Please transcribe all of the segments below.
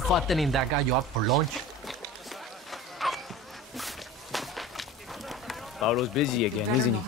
fattening that guy you up for lunch? Paolo's busy again, isn't he?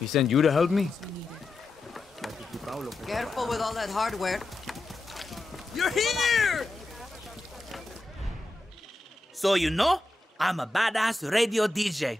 He sent you to help me? Careful with all that hardware. You're here! So you know, I'm a badass radio DJ.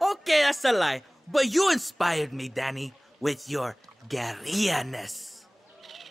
Okay, that's a lie, but you inspired me, Danny, with your guerrilla-ness.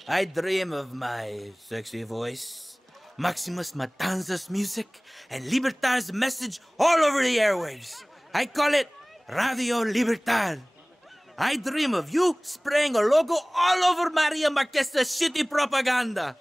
I dream of my sexy voice, Maximas Matanza's music, and Libertad's message all over the airwaves. I call it Radio Libertad. I dream of you spraying a logo all over Maria Marquez's shitty propaganda.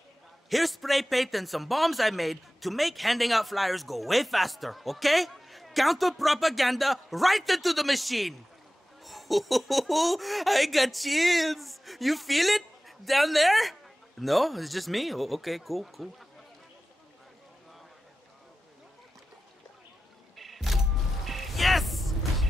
Here's spray paint and some bombs I made to make handing out flyers go way faster, okay? Counter propaganda right into the machine. I got chills. You feel it down there? No, it's just me. Okay, cool, cool.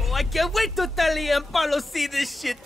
Oh, I can't wait to tell and Paolo see this shit.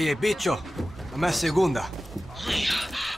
Oye, bicho, dame a segunda.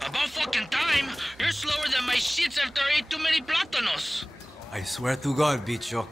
About fucking time! You're slower than my shits after I ate too many plátanos! I swear to God, bicho.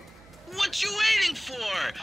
What you waiting for?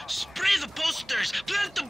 Spray the posters, plant the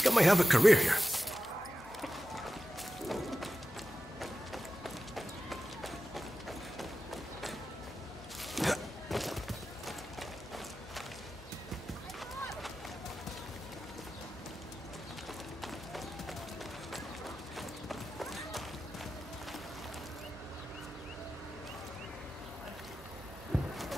think I might have a career here.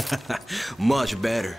Much better.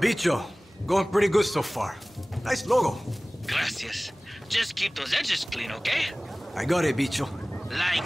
Bicho, going pretty good so far. Nice logo. Gracias. Just keep those edges clean, okay? I got it, Bicho. Like,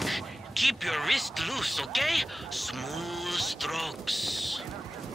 keep your wrist loose, okay? Smooth strokes.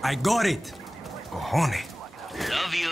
I got it. Cojones. Love you.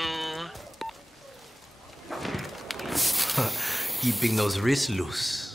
Keeping those wrists loose.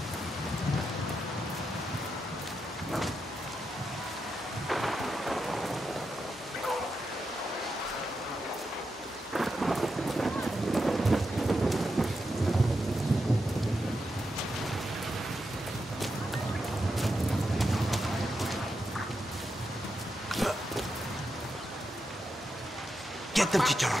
Get them, Chicharron.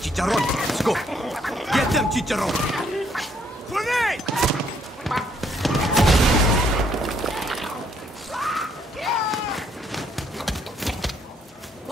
Chicharron, let's go. Get them, Chicharron.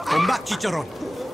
Come back, Chicharron.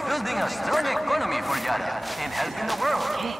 Is building a strong economy for Yara and helping the world.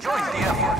Join the effort.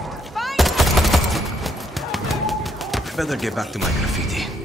I better get back to my graffiti.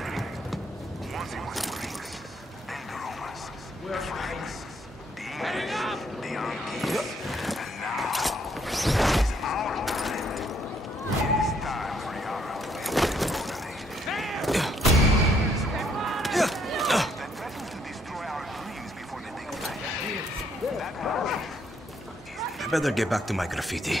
I better get back to my graffiti.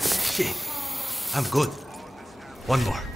Shit. I'm good. One more.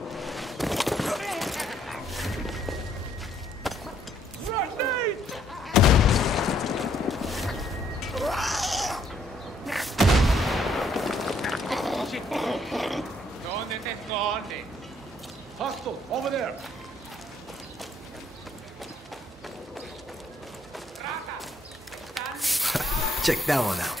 Check that one out.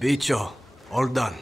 Bicho, all done.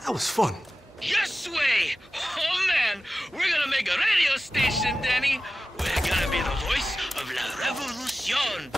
That was fun. Yes way! Oh man, we're gonna make a radio station, Danny. We're gonna be the voice of la revolucion.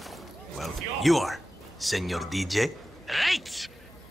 Well, you are, Senor DJ. Right.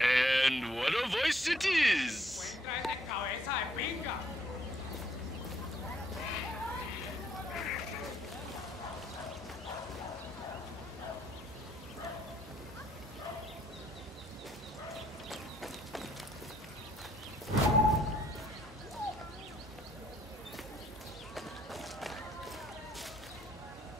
And what a voice it is.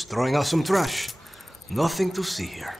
Just throwing out some trash. Nothing to see here.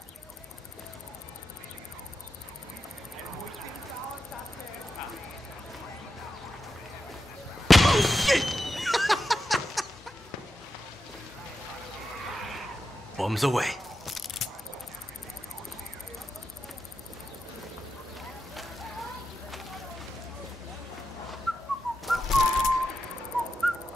Bombs away.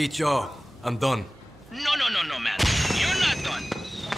Bicho, I'm done. No, no, no, no, man. You're not done.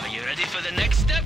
Are you ready for the next step?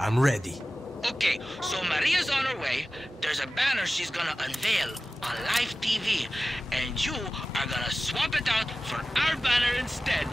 I'm ready. Okay, so Maria's on her way. There's a banner she's gonna unveil on live TV, and you are gonna swap it out for our banner instead.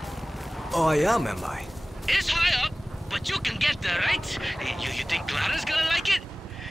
Oh, I am, am I? It's high up, but you can get there, right? You, you think Clara's gonna like it?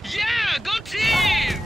Yeah, go team!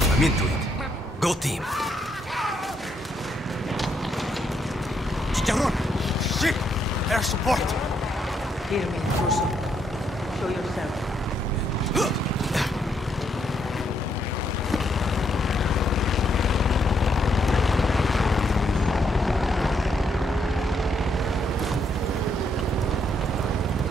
I'm into it. Go team. Chicharron! Shit! Air support! Hear me, Russo. Show yourself.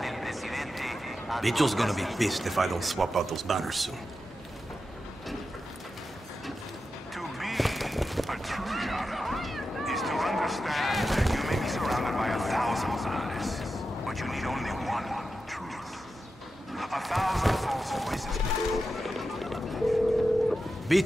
Del presidente. a Bicho's gonna be pissed if I don't swap out those banners soon.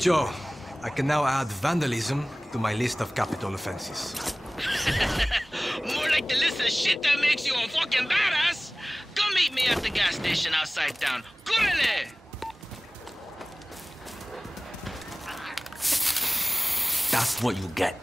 Bicho, I can now add vandalism to my list of capital offenses. More like the list of shit that makes you a fucking badass. Come meet me at the gas station outside town. Córrele! That's what you get.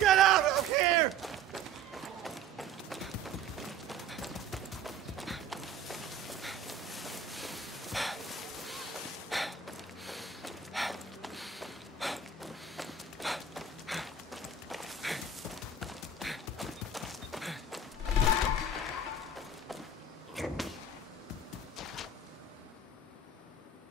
Get out of here!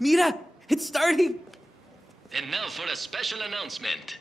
Mira, it's starting. And now for a special announcement.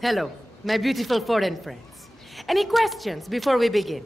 Hello, my beautiful foreign friends. Any questions before we begin?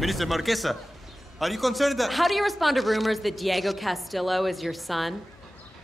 Minister Marquez, are you concerned that... How do you respond to rumors that Diego Castillo is your son?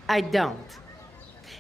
I don't.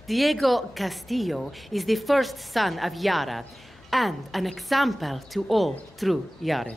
Diego Castillo is the first son of Yara and an example to all true Yarans.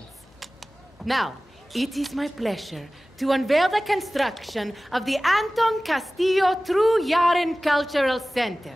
Now, it is my pleasure to unveil the construction of the Anton Castillo True Yaran Cultural Center.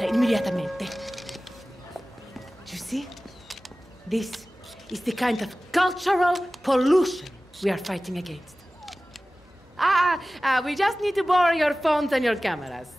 Inmediatamente. Do you see? This is the kind of cultural pollution we are fighting against. Ah, ah, we just need to borrow your phones and your cameras.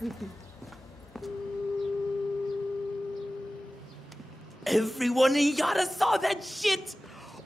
Everyone in Yara saw that shit.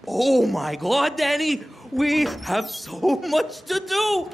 Oh my god, Danny, we have so much to do.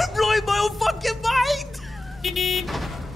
I'm blowing my own fucking mind.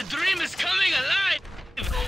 the dream is coming alive!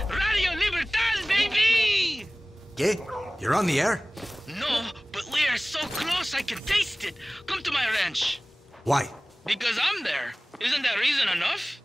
Radio Libertad, baby! ¿Qué? You're on the air? No, but we are so close I can taste it. Come to my ranch. Why? Because I'm there. Isn't that reason enough?